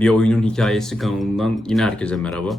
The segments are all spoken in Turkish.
Bir Oyunun Hikayesi kanalından yine herkese merhaba.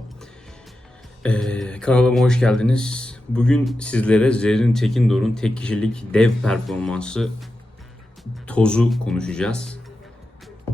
Ee, kanalıma hoş geldiniz. Bugün sizlere Zerrin Tekindor'un tek kişilik dev performansı Toz'u konuşacağız.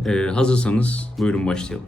Ee, hazırsanız buyurun başlayalım.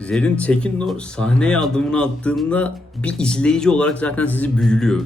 Zerrin Tekindor sahneye adımını attığında bir izleyici olarak zaten sizi büyülüyor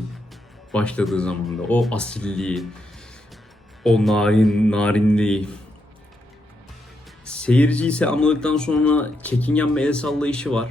başladığı zamanda. O asilliği, o narin, narinliği, Seyirci ise anladıktan sonra çekingen bir el sallayışı var.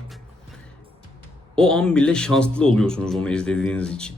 O an bile şanslı oluyorsunuz onu izlediğiniz için.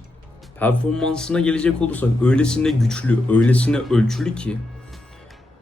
Performansına gelecek olursak öylesine güçlü, öylesine ölçülü ki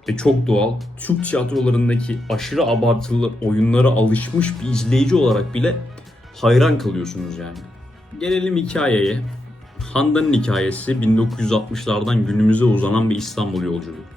ve çok doğal. Türk tiyatrolarındaki aşırı abartılı oyunlara alışmış bir izleyici olarak bile hayran kalıyorsunuz yani. Gelelim hikayeye. Handan'ın hikayesi 1960'lardan günümüze uzanan bir İstanbul yolculuğu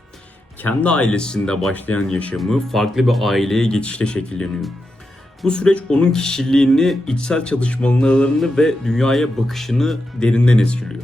kendi ailesinde başlayan yaşamı farklı bir aileye geçişle şekilleniyor. Bu süreç onun kişiliğini, içsel çalışmalarını ve dünyaya bakışını derinden etkiliyor.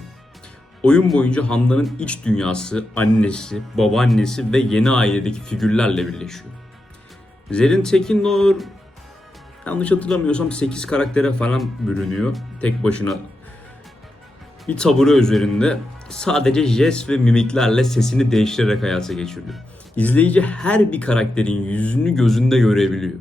Oyun boyunca Handan'ın iç dünyası, annesi, babaannesi ve yeni ailedeki figürlerle birleşiyor. Zerrin Tekindor yanlış hatırlamıyorsam 8 karaktere falan bürünüyor. Tek başına bir tabure üzerinde sadece jest ve mimiklerle sesini değiştirerek hayata geçiriyor. İzleyici her bir karakterin yüzünü gözünde görebiliyor.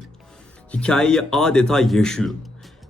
Hikayeyi adeta yaşıyor.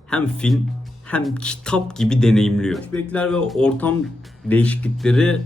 Hem film hem kitap gibi deneyimliyor. Flashbackler ve ortam değişiklikleri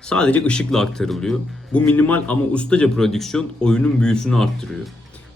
sadece ışıkla aktarılıyor. Bu minimal ama ustaca prodüksiyon oyunun büyüsünü arttırıyor.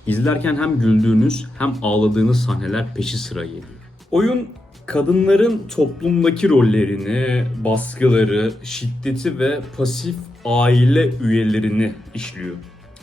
İzlerken hem güldüğünüz hem ağladığınız sahneler peşi sıra geliyor. Oyun kadınların toplumdaki rollerini, baskıları, şiddeti ve pasif aile üyelerini işliyor.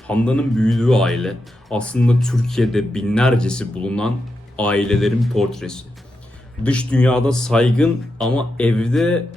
Handan'ın büyüdüğü aile aslında Türkiye'de binlercesi bulunan ailelerin portresi. Dış dünyada saygın ama evde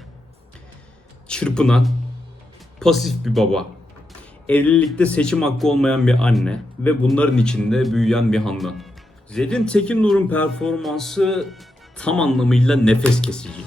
çırpınan pasif bir baba. Evlilikte seçim hakkı olmayan bir anne ve bunların içinde büyüyen bir Handan. Zedin Tekindor'un performansı tam anlamıyla nefes kesici.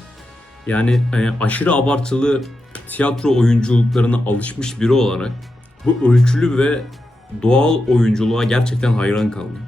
Yani e, aşırı abartılı tiyatro oyunculuklarına alışmış biri olarak bu ölçülü ve doğal oyunculuğa gerçekten hayran kaldım.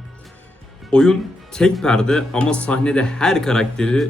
Oyun tek perde ama sahnede her karakteri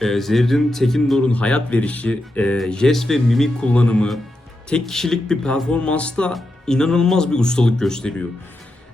e, Zerrin Tekindor'un hayat verişi, e, jest ve mimik kullanımı, tek kişilik bir performansta inanılmaz bir ustalık gösteriyor.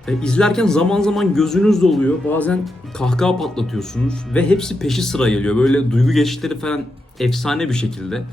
E, izlerken zaman zaman gözünüz doluyor. Bazen kahkaha patlatıyorsunuz ve hepsi peşi sıra geliyor. Böyle duygu geçişleri falan efsane bir şekilde.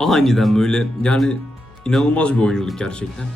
Aniden böyle yani inanılmaz bir oyunculuk gerçekten.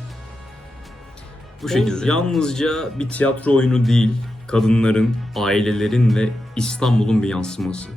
Bu şekilde. Yalnızca bir tiyatro oyunu değil, kadınların, ailelerin ve İstanbul'un bir yansıması.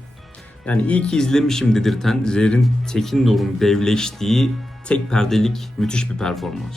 Yani iyi ki izlemişim dedirten Zerrin Tekindor'un devleştiği tek perdelik müthiş bir performans.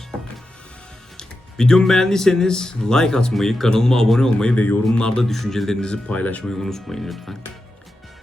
Videomu beğendiyseniz like atmayı, kanalıma abone olmayı ve yorumlarda düşüncelerinizi paylaşmayı unutmayın lütfen.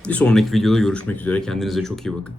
Bir sonraki videoda görüşmek üzere. Kendinize çok iyi bakın.